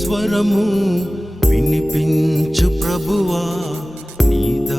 స్వరము వినిపించు ప్రభువా నీదాసుడాలకించు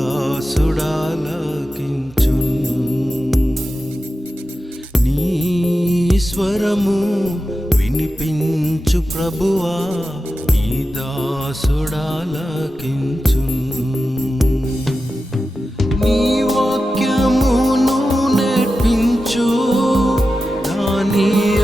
నీ స్వరము వినిపించు ప్రభువా నీదాసుడాలకించు నీ నేర్పించు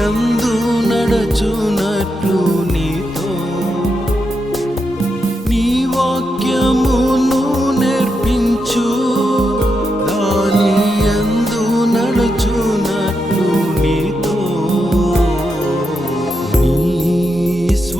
అందు నడచును.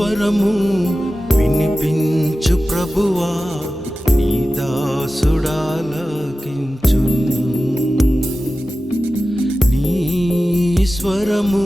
స్వరము వినిపించు ప్రభువా నీ దాసుడాలకించు నీ స్వరము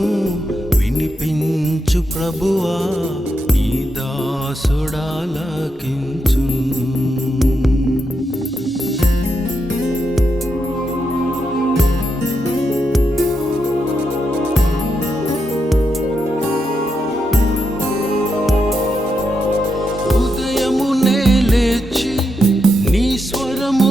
వినిపించు ప్రభువా నీ దాసుడాలకించు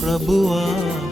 Prabhuah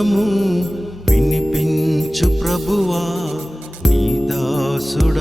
స్వరము వినిపించు ప్రభువా నీ దాసుడాలకించు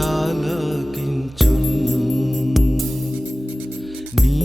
నీ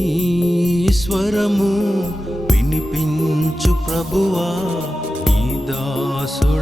స్వరము వినిపించు ప్రభువా నీ దాసుడాలకించు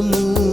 ಮೂಲಮೂ